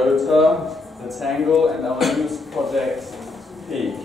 IOTA, the Tangle, and our newest project, peaq.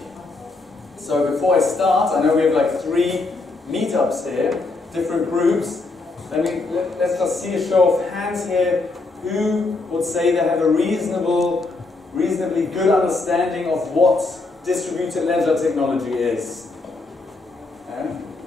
So before I start, I know we have like three meetups here, different groups. Let me, let, let's just see a show of hands here. Who would say they have a reasonable, reasonably good understanding of what distributed ledger technology is?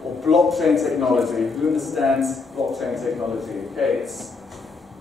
Or blockchain technology. Who understands blockchain technology? Okay, it's,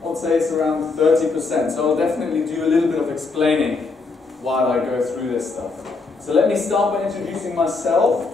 I would say it's around 30%. So I'll definitely do a little bit of explaining while I go through this stuff. So let me start by introducing myself.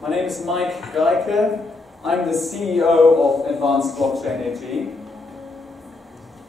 My name is Mike Geike. I'm the CEO of Advanced Blockchain AG.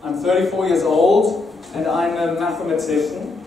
I'm 34 years old and I'm a mathematician.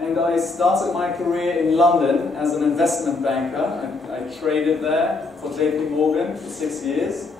And I started my career in London as an investment banker. I, I traded there for JP Morgan for six years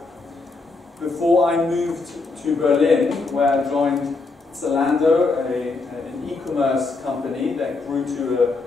before I moved to Berlin, where I joined Zalando, a, an e-commerce company that grew to a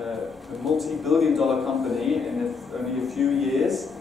uh, a multi-billion dollar company in only a few years.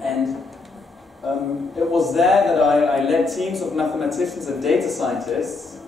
And um, it was there that I, I, led teams of mathematicians and data scientists.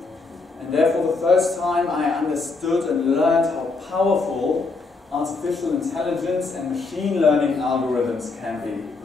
And therefore, the first time I understood and learned how powerful artificial intelligence and machine learning algorithms can be.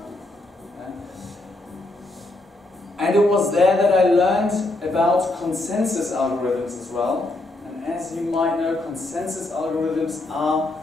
And it was there that I learned about consensus algorithms as well And as you might know, consensus algorithms are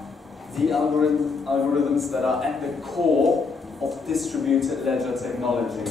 the algorithm, algorithms that are at the core of distributed ledger technology.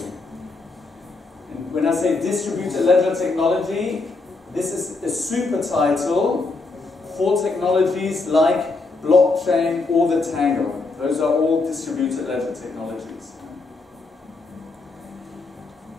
And when I say distributed ledger technology, this is a super title for technologies like blockchain or the Tangle. Those are all distributed ledger technologies.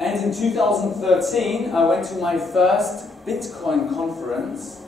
And in 2013, I went to my first Bitcoin conference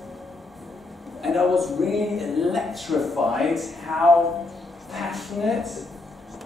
and I was really electrified how passionate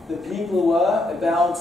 the people were about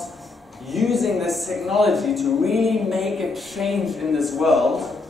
using this technology to really make a change in this world.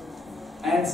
And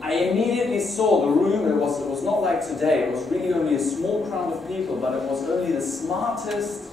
I immediately saw the room, it was, it was not like today, it was really only a small crowd of people, but it was only the smartest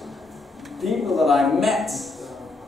people that I met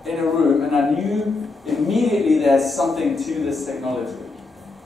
in a room, and I knew immediately there's something to this technology.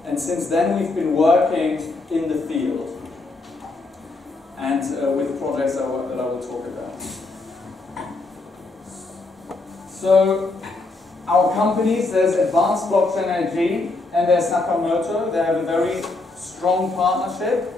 And since then, we've been working in the field and uh, with projects that, that I will talk about. So, our companies, there's Advanced Blockchain Energy and there's nakamo.to. They have a very strong partnership.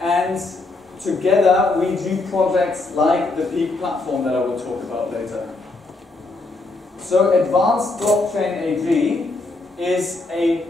And together we do projects like the peaq platform that I will talk about later. So Advanced Blockchain AG is a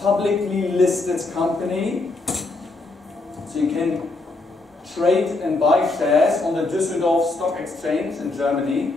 publicly listed company. So you can trade and buy shares on the Düsseldorf Stock Exchange in Germany.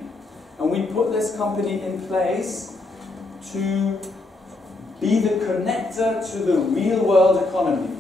And we put this company in place to be the connector to the real world economy.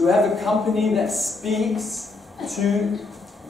To have a company that speaks to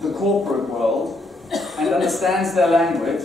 the corporate world and understands their language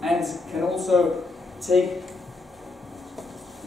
and can also take,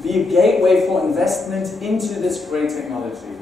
be a gateway for investment into this great technology.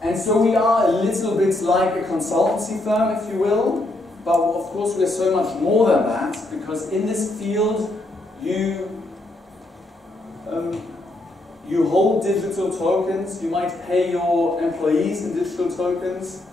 And so we are a little bit like a consultancy firm, if you will, but of course we're so much more than that, because in this field you um, you hold digital tokens, you might pay your employees in digital tokens,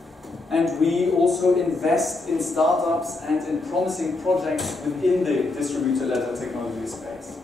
and we also invest in startups and in promising projects within the distributed ledger technology space.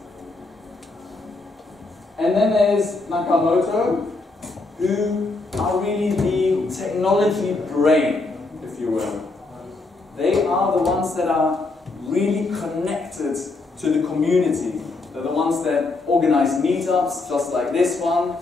And then there's nakamo.to, who are really the technology brain, if you will. They are the ones that are really connected to the community. They're the ones that organize meetups, just like this one,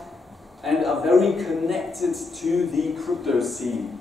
and are very connected to the crypto scene.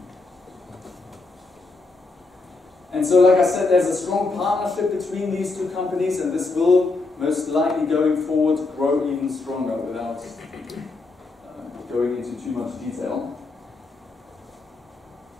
And so, like I said, there's a strong partnership between these two companies, and this will most likely going forward grow even stronger without uh, going into too much detail.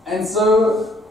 And so,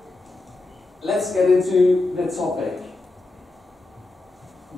let's get into the topic.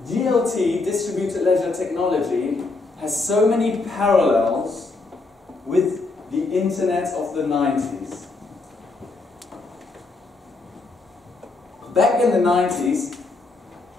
DLT, distributed ledger technology, has so many parallels with the internet of the 90s. back in the 90s,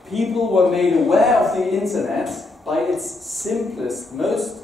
people were made aware of the internet by its simplest, most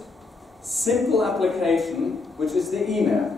simple application, which is the email.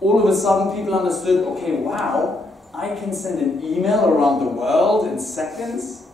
All of a sudden, people understood okay, wow, I can send an email around the world in seconds.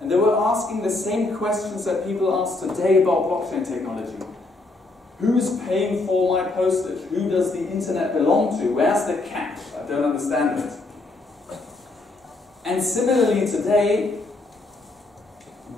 And they were asking the same questions that people ask today about blockchain technology. Who's paying for my postage? Who does the internet belong to? Where's the cash? I don't understand it. And similarly today,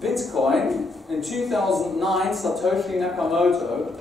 Bitcoin, in 2009, Satoshi Nakamoto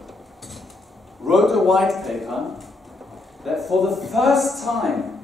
wrote a white paper that for the first time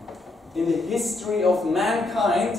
in the history of mankind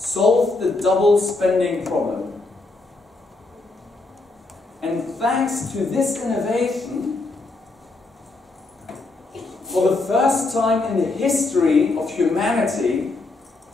solved the double spending problem. And thanks to this innovation, for the first time in the history of humanity,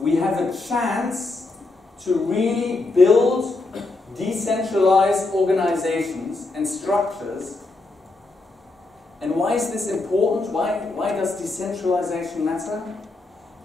we have a chance to really build decentralized organizations and structures. And why is this important? Why, why does decentralization matter?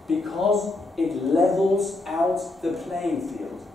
Because it levels out the playing field.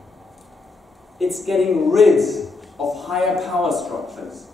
It's getting rid of higher power structures.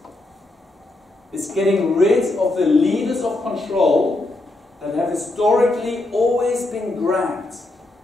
It's getting rid of the leaders of control that have historically always been grabbed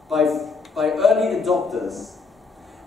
by, by early adopters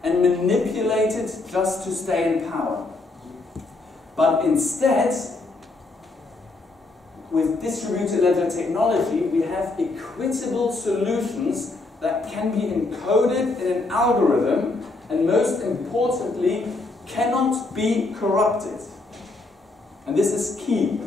and manipulated just to stay in power. But instead, with distributed ledger technology, we have equitable solutions that can be encoded in an algorithm and most importantly, cannot be corrupted. And this is key.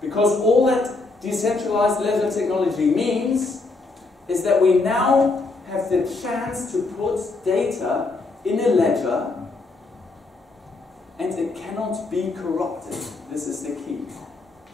Because all that decentralized ledger technology means is that we now have the chance to put data in a ledger and it cannot be corrupted. This is the key.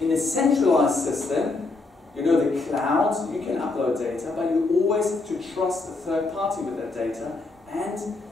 In a centralized system, you know the cloud, you can upload data, but you always have to trust a third party with that data and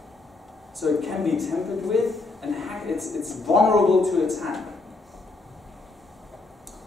so it can be tampered with and it's, it's vulnerable to attack.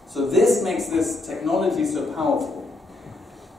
So this makes this technology so powerful.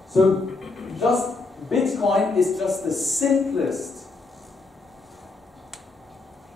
So just Bitcoin is just the simplest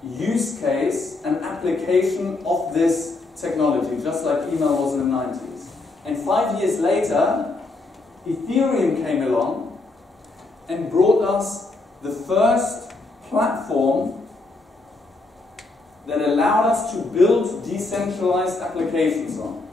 use case and application of this technology, just like email was in the 90s. And five years later, Ethereum came along and brought us the first platform that allowed us to build decentralized applications on.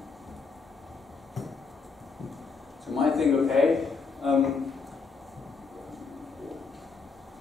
So you might think, okay, um,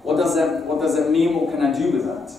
what does that what does that mean? What can I do with that?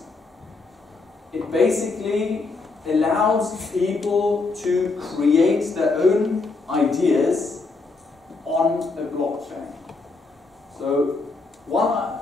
It basically allows people to create their own ideas on a blockchain. So one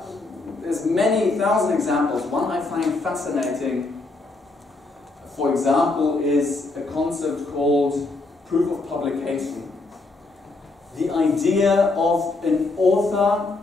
there's many thousand examples. One I find fascinating, for example, is a concept called proof of publication. The idea of an author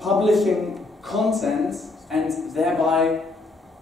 publishing content and thereby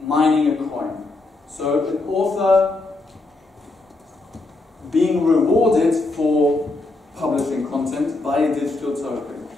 mining a coin. So an author being rewarded for publishing content by a digital token.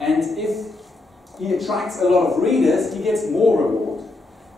And if he attracts a lot of readers, he gets more reward.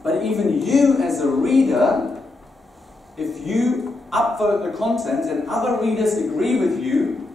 But even you as a reader, if you upvote the content and other readers agree with you,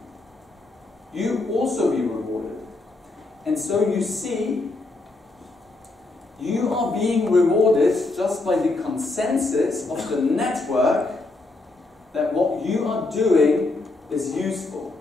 you also be rewarded. And so you see, you are being rewarded just by the consensus of the network that what you are doing is useful.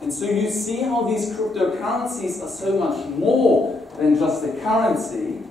And so you see how these cryptocurrencies are so much more than just a currency.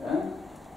Yeah?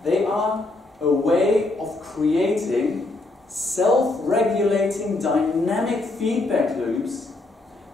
They are a way of creating self-regulating dynamic feedback loops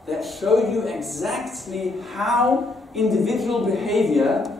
that show you exactly how individual behavior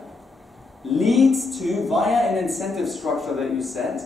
leads to, via an incentive structure that you set,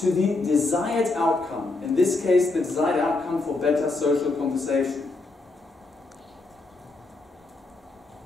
to the desired outcome. In this case, the desired outcome for better social conversation.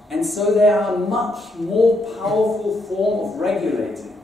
And so they are a much more powerful form of regulating.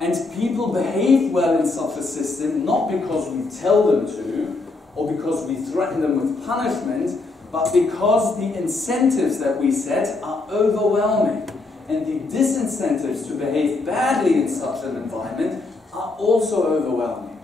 And people behave well in such a system not because we tell them to or because we threaten them with punishment, but because the incentives that we set are overwhelming. And the disincentives to behave badly in such an environment are also overwhelming.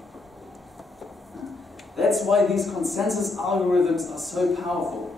That's why these consensus algorithms are so powerful.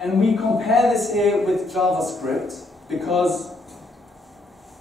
And we compare this here with JavaScript because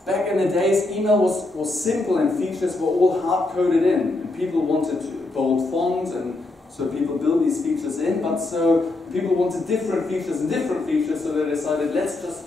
back in the days, email was, was simple and features were all hard coded in. And people wanted bold fonts and so people built these features in, but so people wanted different features and different features, so they decided let's just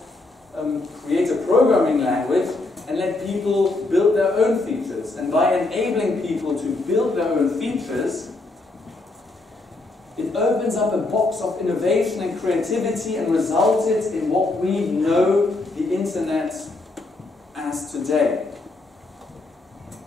um, create a programming language and let people build their own features. And by enabling people to build their own features, it opens up a box of innovation and creativity and resulted in what we know the internet as today.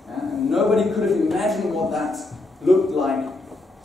And nobody could have imagined what that looked like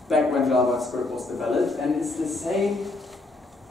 back when JavaScript was developed, and it's the same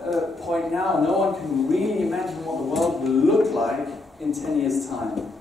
uh, point now. No one can really imagine what the world will look like in 10 years' time.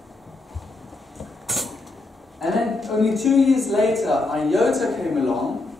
And then only two years later, IOTA came along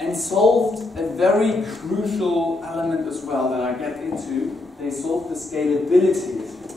and solved a very crucial element as well that I get into. They solved the scalability issue.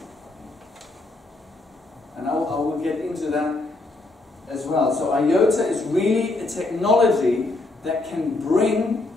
And I will, I will get into that as well. So IOTA is really a technology that can bring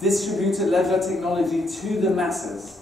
distributed ledger technology to the masses.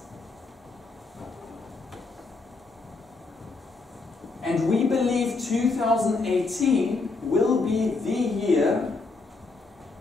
And we believe 2018 will be the year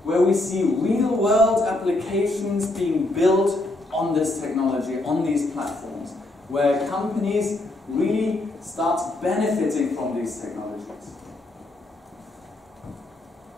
where we see real world applications being built on this technology, on these platforms, where companies really start benefiting from these technologies.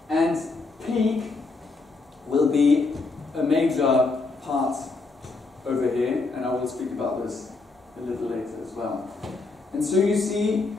And peaq will be a major part over here, and I will speak about this a little later as well. And so you see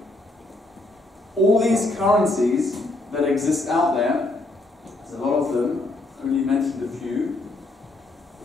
all these currencies that exist out there, there's a lot of them, only mentioned a few.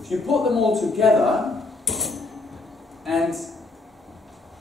If you put them all together and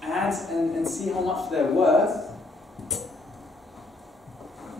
add and, and see how much they're worth,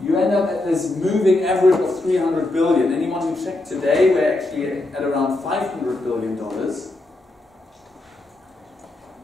you end up at this moving average of 300 billion. Anyone who checked today, we're actually at around 500 billion dollars.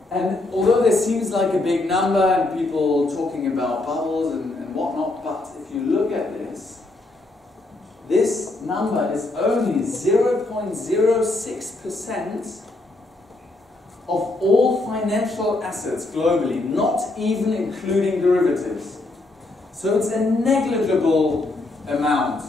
And although this seems like a big number and people talking about bubbles and, and whatnot, but if you look at this, this number is only 0.06% of all financial assets globally, not even including derivatives. So it's a negligible amount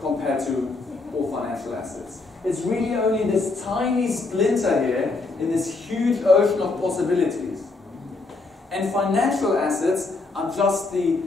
compared to all financial assets. It's really only this tiny splinter here in this huge ocean of possibilities. And financial assets are just the,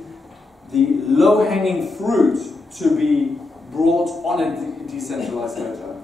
the low-hanging fruit to be brought on a de decentralized ledger.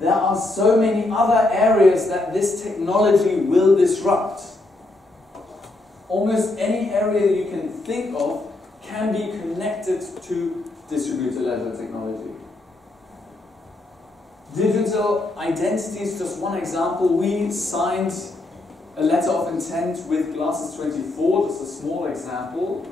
There are so many other areas that this technology will disrupt almost any area you can think of can be connected to distributed ledger technology. Digital identity is just one example. We signed a letter of intent with Glasses 24, just a small example.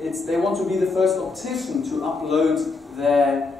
It's, they want to be the first optician to upload their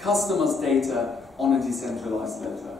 customers' data on a decentralized ledger.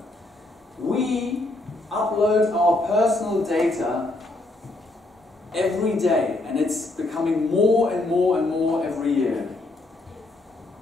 We upload our personal data every day, and it's becoming more and more and more every year.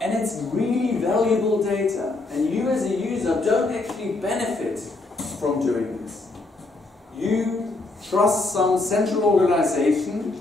And it's really valuable data, and you as a user don't actually benefit from doing this. You trust some central organization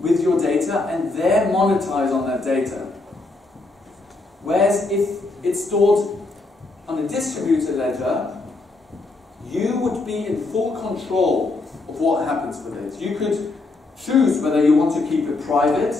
with your data, and they monetize on that data. Whereas if it's stored on a distributed ledger, you would be in full control of what happens with it. You could choose whether you want to keep it private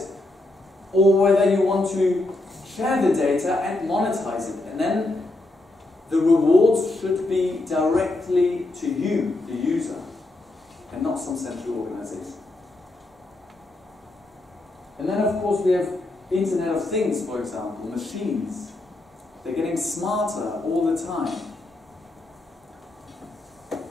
or whether you want to share the data and monetize it. And then the rewards should be directly to you, the user, and not some central organization. And then, of course, we have Internet of Things, for example, machines. They're getting smarter all the time.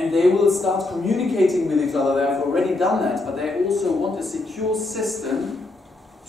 and they will start communicating with each other. They have already done that, but they also want a secure system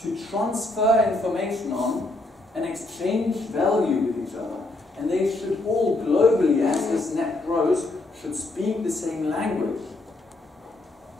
to transfer information on and exchange value with each other. And they should all globally, as this net grows, should speak the same language.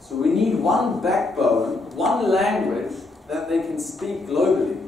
So we need one backbone, one language that they can speak globally.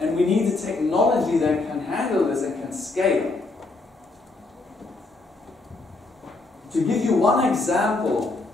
And we need a technology that can handle this and can scale. To give you one example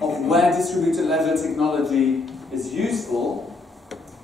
of where distributed ledger technology is useful,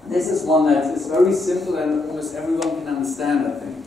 this is one that is very simple and almost everyone can understand, I think.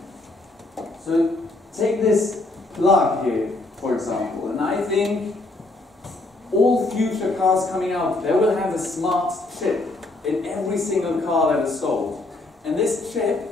So take this plug here, for example, and I think all future cars coming out, they will have a smart chip in every single car that is sold. And this chip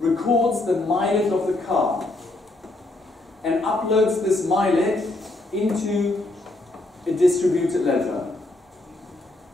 records the mileage of the car and uploads this mileage into a distributed ledger.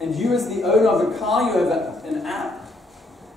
And you as the owner of the car, you have an app,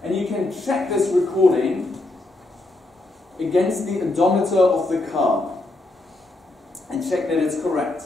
and you can check this recording against the odometer of the car and check that it's correct.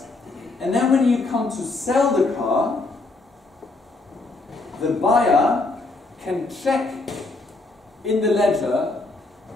And then when you come to sell the ar, the buyer can check in the ledger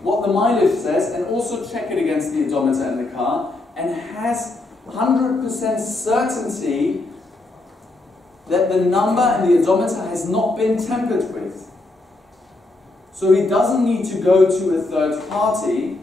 what the mileage says and also check it against the odometer in the car and has 100% certainty that the number and the odometer has not been tampered with. So he doesn't need to go to a third party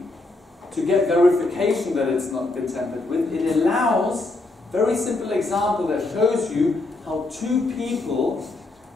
to get verification that it's not been tampered with. It allows, very simple example that shows you how two people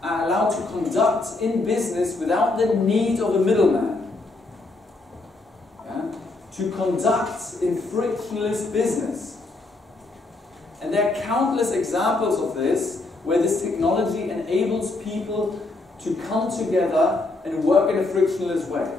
are allowed to conduct in business without the need of a middleman. Yeah? To conduct in frictionless business. And there are countless examples of this where this technology enables people to come together and work in a frictionless way.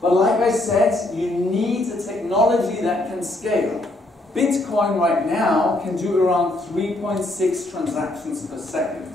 But like I said, you need a technology that can scale. Bitcoin right now can do around 3.6 transactions per second.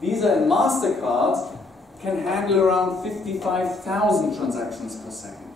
Visa and MasterCard can handle around 55,000 transactions per second.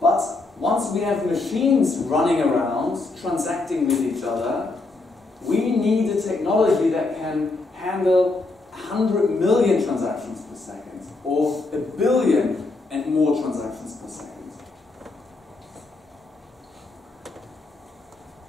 But once we have machines running around, transacting with each other, we need a technology that can handle 100 million transactions per second, or a billion and more transactions per second.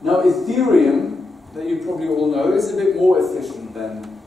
Now, Ethereum, that you probably all know, is a bit more efficient than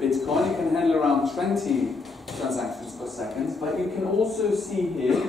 Bitcoin. You can handle around 20 transactions per second, but you can also see here,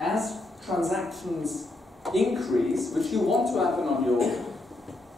as transactions increase, which you want to happen on your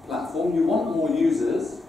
platform, you want more users,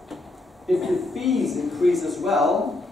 if the fees increase as well,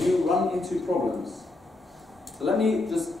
you run into problems. So let me just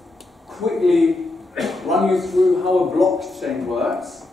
quickly run you through how a blockchain works.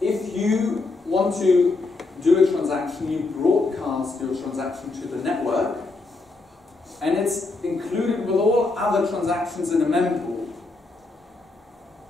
If you want to do a transaction, you broadcast your transaction to the network, and it's included with all other transactions in a mempool.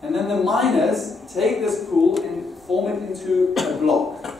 And then the miners take this pool and form it into a block.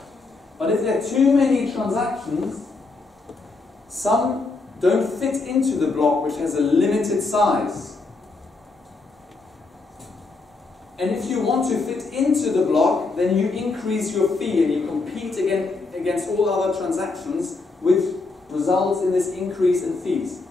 But if there are too many transactions, some don't fit into the block which has a limited size. And if you want to fit into the block, then you increase your fee and you compete again, against all other transactions, which results in this increase in fees.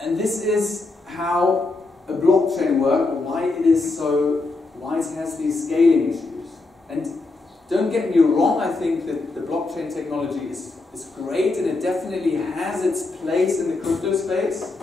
And this is how a blockchain works, why it is so, why it has these scaling issues. And don't get me wrong, I think that the blockchain technology is, is great and it definitely has its place in the crypto space.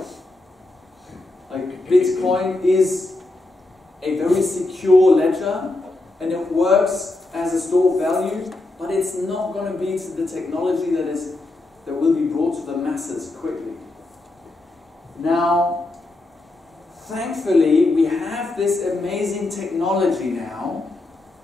Like Bitcoin is a very secure ledger and it works as a store of value, but it's not going to be the technology that is that will be brought to the masses quickly. Now, thankfully, we have this amazing technology now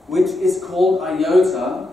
which is called IOTA,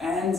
and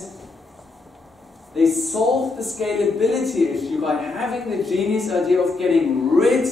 they solved the scalability issue by having the genius idea of getting rid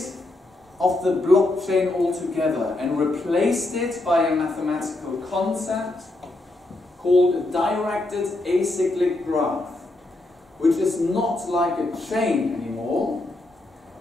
of the blockchain altogether and replaced it by a mathematical concept called a directed acyclic graph, which is not like a chain anymore,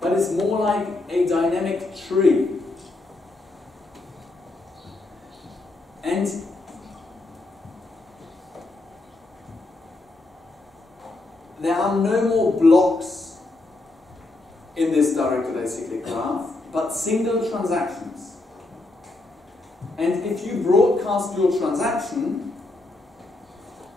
but is more like a dynamic tree. And there are no more blocks in this directed acyclic graph, but single transactions. And if you broadcast your transaction,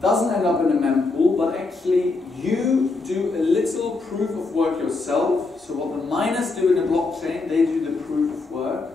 doesn't end up in a mempool, but actually you do a little proof of work yourself. So what the miners do in a blockchain, they do the proof of work,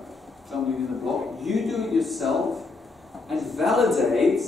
jumping in the block. You do it yourself and validate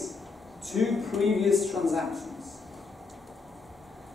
two previous transactions.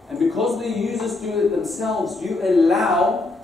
And because the users do it themselves, you allow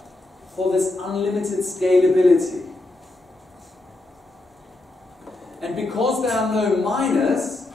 for this unlimited scalability. And because there are no miners,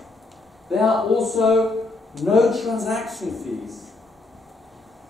there are also no transaction fees.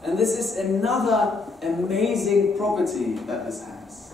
And this is another amazing property that this has,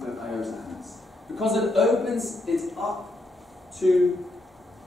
that IOTA has. Because it opens it up to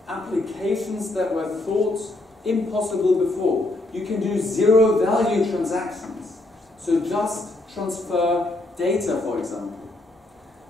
applications that were thought impossible before. You can do zero value transactions. So just transfer data, for example.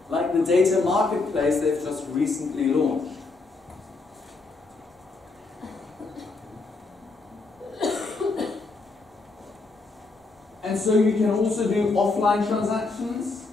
Like the data marketplace they've just recently launched. And so you can also do offline transactions.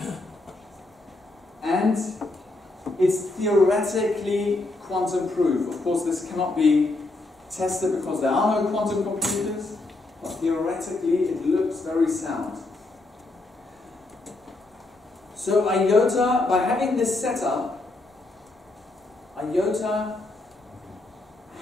And it's theoretically quantum proof. Of course, this cannot be tested because there are no quantum computers, but theoretically it looks very sound. So IOTA, by having this setup, IOTA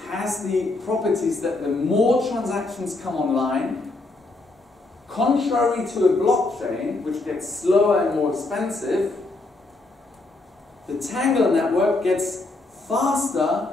has the properties that the more transactions come online, contrary to a blockchain, which gets slower and more expensive, the Tangle network gets faster,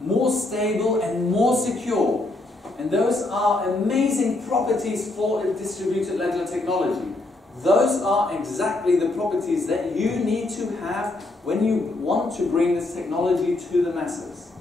more stable, and more secure. And those are amazing properties for a distributed ledger technology. Those are exactly the properties that you need to have when you want to bring this technology to the masses.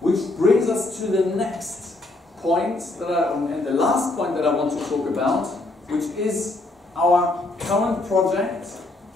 Which brings us to the next point, that I, and the last point that I want to talk about, which is our current project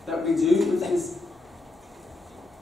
that we do, which is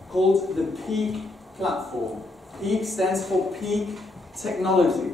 called the peaq platform. peaq stands for Peak Technology.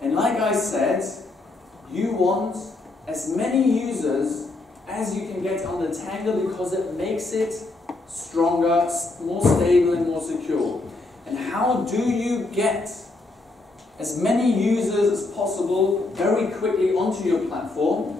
And like I said, you want as many users as you can get on the Tangle because it makes it stronger, more stable and more secure. And how do you get as many users as possible very quickly onto your platform?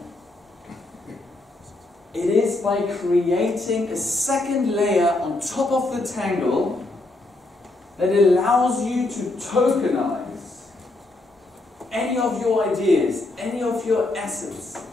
It is by creating a second layer on top of the Tangle that allows you to tokenize any of your ideas, any of your assets.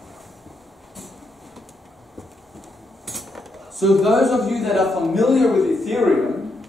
So those of you that are familiar with Ethereum,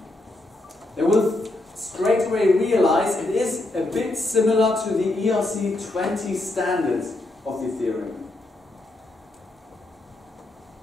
they will straight away realize it is a bit similar to the ERC20 standard of Ethereum.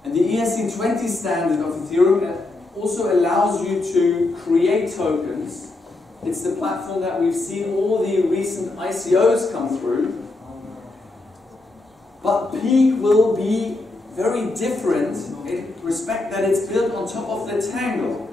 And the ERC20 standard of Ethereum also allows you to create tokens. It's the platform that we've seen all the recent ICOs come through. But peaq will be very different in respect that it's built on top of the Tangle.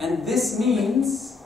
And this means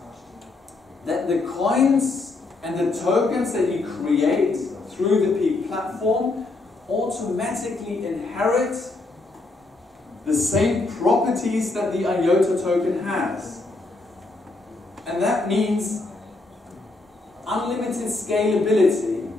that the coins and the tokens that you create through the peaq platform automatically inherit the same properties that the IOTA token has. And that means unlimited scalability,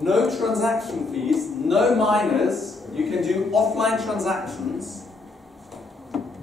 no transaction fees, no miners, you can do offline transactions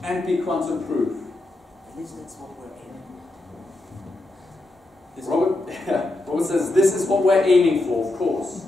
and be quantum proof. Robert, yeah, Robert says this is what we're aiming for, of course.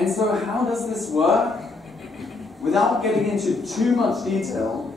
And so how does this work? Without getting into too much detail,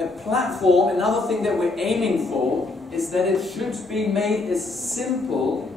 a platform, another thing that we're aiming for, is that it should be made as simple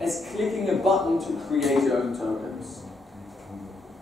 as clicking a button to create your own tokens.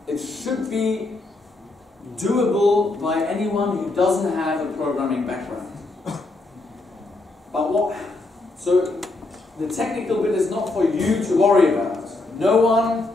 It should be doable by anyone who doesn't have a programming background. But what, so the technical bit is not for you to worry about. No one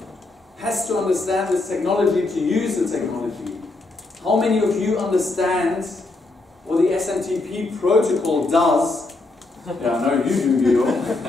has to understand this technology to use the technology. How many of you understand what the SMTP protocol does? Yeah, I know you do,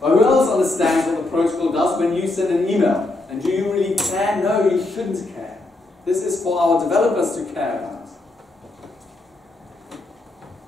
but who else understands what the protocol does when you send an email? And do you really care? No, you shouldn't care. This is for our developers to care about.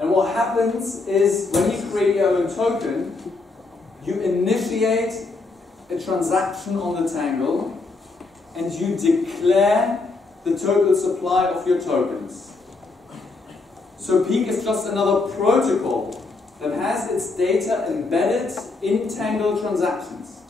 And what happens is when you create your own token, you initiate a transaction on the Tangle and you declare the total supply of your tokens. So peaq is just another protocol that has its data embedded in Tangle transactions.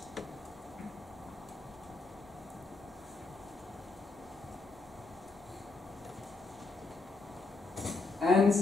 And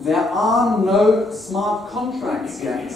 there are no smart contracts yet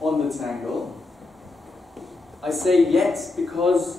on the Tangle. I say yet because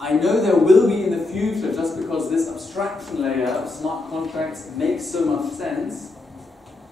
I know there will be in the future just because this abstraction layer of smart contracts makes so much sense.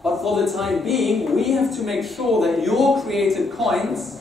But for the time being, we have to make sure that your created coins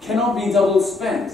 cannot be double spent.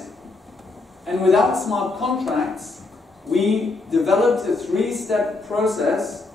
And without smart contracts, we developed a three-step process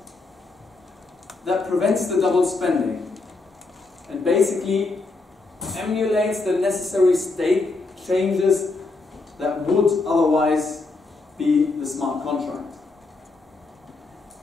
that prevents the double spending and basically emulates the necessary state changes that would otherwise be the smart contract.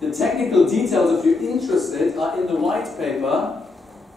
The technical details, if you're interested, are in the white paper,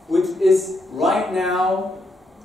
which is right now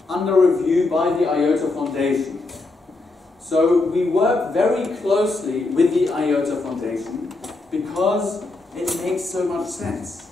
under review by the IOTA Foundation. So we work very closely with the IOTA Foundation because it makes so much sense.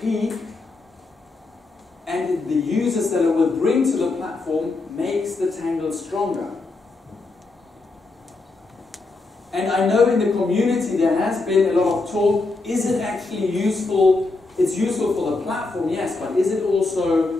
peaq and the users that it will bring to the platform makes the Tangle stronger. And I know in the community there has been a lot of talk, is it actually useful? It's useful for the platform, yes, but is it also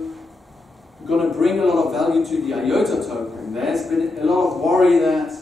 going to bring a lot of value to the IOTA token? There's been a lot of worry that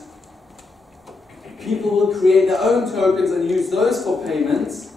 people will create their own tokens and use those for payments,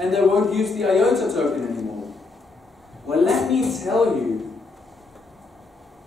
and they won't use the IOTA token anymore. Well, let me tell you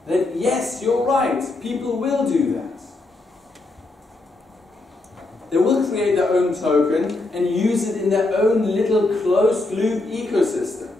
that yes, you're right, people will do that. They will create their own token and use it in their own little closed loop ecosystems.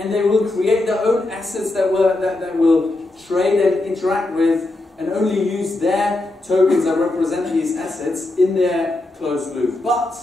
And they will create their own assets that will, that, that will trade and interact with and only use their tokens that represent these assets in their closed loop. But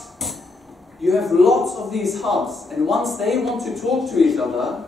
you have lots of these hubs, and once they want to talk to each other,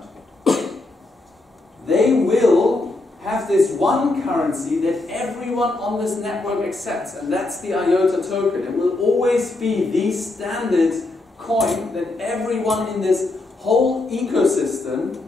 they will have this one currency that everyone on this network accepts, and that's the IOTA token. It will always be the standard coin that everyone in this whole ecosystem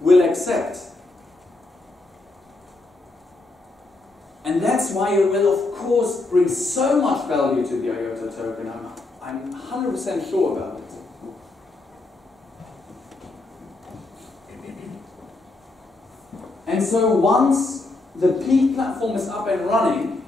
will accept. And that's why it will, of course, bring so much value to the IOTA token. I'm 100% sure about it. And so once the P platform is up and running,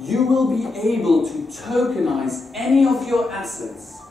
you will be able to tokenize any of your assets,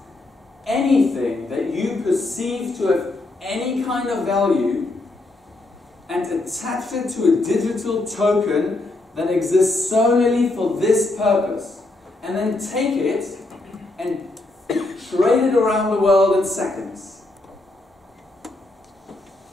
anything that you perceive to have any kind of value, and attach it to a digital token that exists solely for this purpose and then take it and trade it around the world in seconds.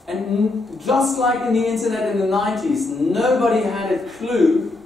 And just like in the internet in the 90s, nobody had a clue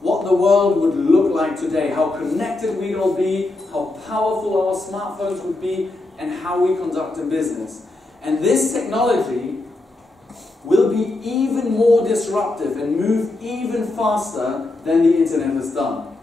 what the world would look like today, how connected we'd all be, how powerful our smartphones would be, and how we conduct a business. And this technology will be even more disruptive and move even faster than the internet has done.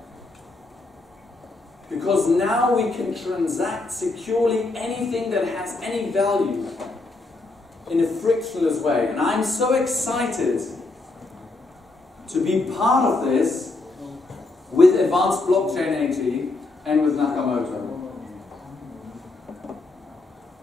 Because now we can transact securely anything that has any value in a frictionless way. And I'm so excited to be part of this with Advanced Blockchain AG and with nakamo.to.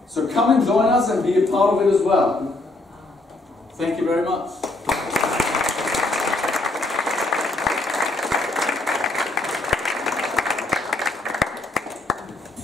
So come and join us and be a part of it as well. Thank you very much.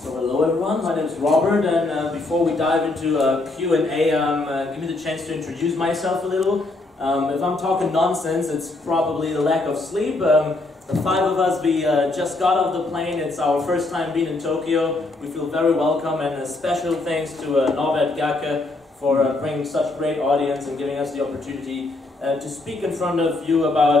So hello everyone, my name is Robert, and uh, before we dive into uh, Q&A, um, uh, give me the chance to introduce myself a little. Um, if I'm talking nonsense, it's probably the lack of sleep. Um, the five of us, we uh, just got off the plane. It's our first time being in Tokyo. We feel very welcome, and a special thanks to uh, Norbert Gehrke for uh, bringing such great audience and giving us the opportunity uh, to speak in front of you about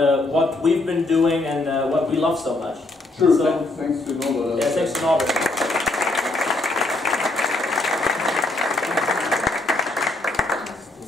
uh, what we've been doing and uh, what we love so much. True, So- thanks, thanks to Norbert. Yeah, thanks to Norbert.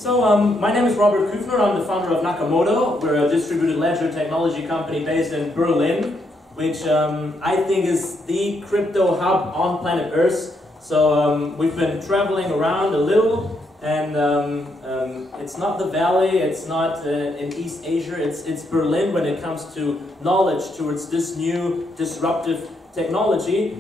So, um, my name is Robert Kuefner. I'm the founder of nakamo.to. We're a distributed ledger technology company based in Berlin, which um, I think is the crypto hub on planet Earth. So, um, we've been traveling around a little, and um, um, it's not the Valley, it's not uh, in East Asia, it's, it's Berlin when it comes to knowledge towards this new disruptive technology.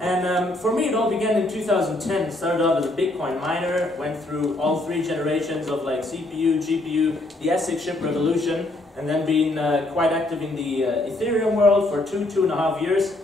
And um, for me, it all began in 2010. Started off as a Bitcoin miner, went through all three generations of like CPU, GPU, the ASIC chip revolution, and then been uh, quite active in the uh, Ethereum world for two, two and a half years.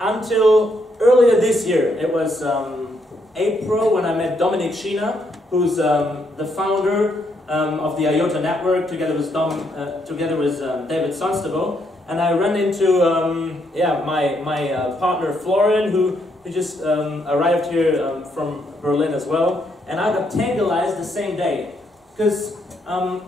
Until earlier this year, it was um, April when I met Dominik Schiener, who's um, the founder um, of the IOTA network, together with Dom, uh, together with um, David Sønstebø and I ran into um, yeah my my uh, partner Florian who who just um, arrived here um, from Berlin as well, and I got tangleized the same day. Because um,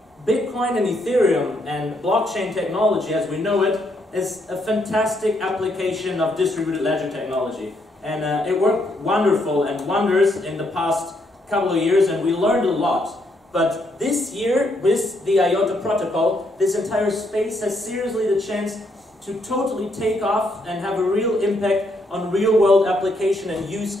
Bitcoin and Ethereum and blockchain technology as we know it is a fantastic application of distributed ledger technology, and uh, it worked wonderful and wonders in the past couple of years, and we learned a lot. But this year, with the IOTA protocol, this entire space has seriously the chance to totally take off and have a real impact on real world application and use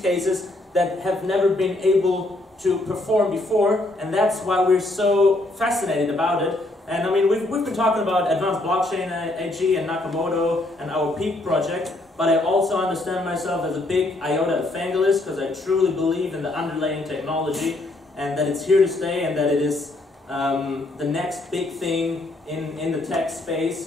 cases that have never been able to perform before. And that's why we're so fascinated about it. And I mean, we've, we've been talking about Advanced Blockchain uh, AG and nakamo.to and our peaq project, but I also understand myself as a big IOTA evangelist because I truly believe in the underlying technology and that it's here to stay and that it is um, the next big thing in, in the tech space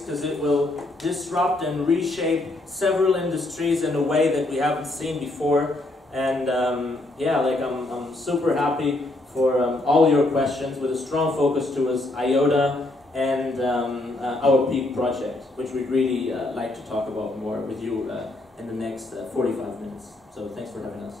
because it will disrupt and reshape several industries in a way that we haven't seen before. And um, yeah, like I'm, I'm super happy for um, all your questions with a strong focus towards IOTA and um, uh, our peaq project, which we'd really uh, like to talk about more with you uh, in the next uh, 45 minutes. So thanks for having us.